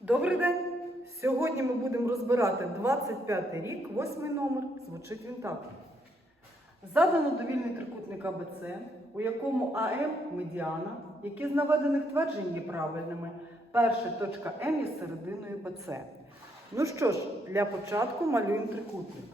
Добрий день! Сьогодні ми будемо розбирати 25 рік, восьмий номер. Звучить він так. Задано довільний трикутник АБЦ, у якому АМ медіана, які з наведених тверджень є правильними. Перша точка М є серединою БЦ. Ну що ж, для початку малюємо трикутник.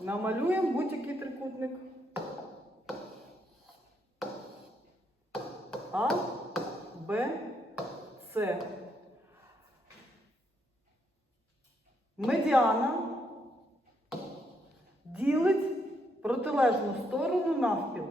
Намалюємо будь-який трикутник. А, Б, С. Медіана ділить протилежну сторону навпіл.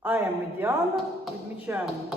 АМ медіана відмічаємо,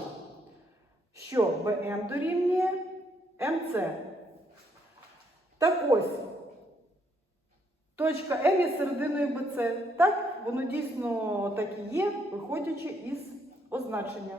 що БМ дорівнює МЦ. Так ось, точка М є серединою БЦ. Так, воно дійсно так і є, виходячи із означення.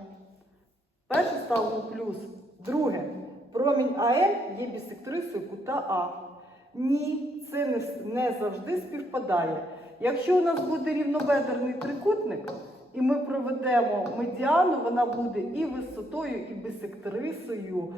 Перше ставимо плюс. Друге. Промінь АМ є бісектрисою кута А. Ні, це не, не завжди співпадає. Якщо у нас буде рівнобедерний трикутник, і ми проведемо медіану, вона буде і висотою, і бісектрисою,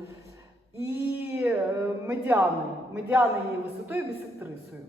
і е, медіаною. Медіана є висотою, і бісектрисою.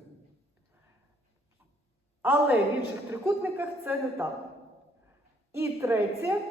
Але в інших трикутниках це не так. І третє.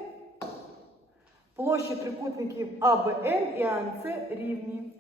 Площі трикутників АБМ і АМЦ рівні.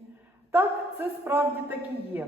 Так, це справді так і є.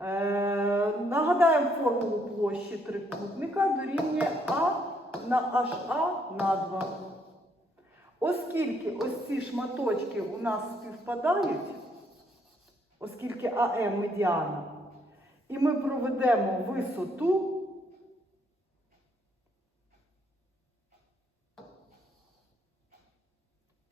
Е, нагадаємо формулу площі трикутника дорівнює А на HA на 2. Оскільки ось ці шматочки у нас співпадають, оскільки АМ медіана, і ми проведемо висоту,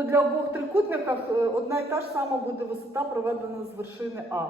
то для обох трикутниках е, одна і та ж сама буде висота проведена з вершини А.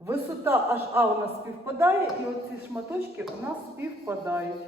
Висота HA у нас співпадає, і оці шматочки у нас співпадають.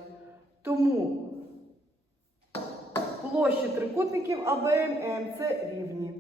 Тому площі трикутників АБМ МЦ рівні.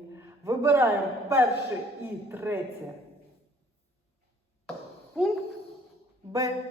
Вибираємо перше і третє пункт Б.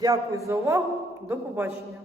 Дякую за увагу. До побачення.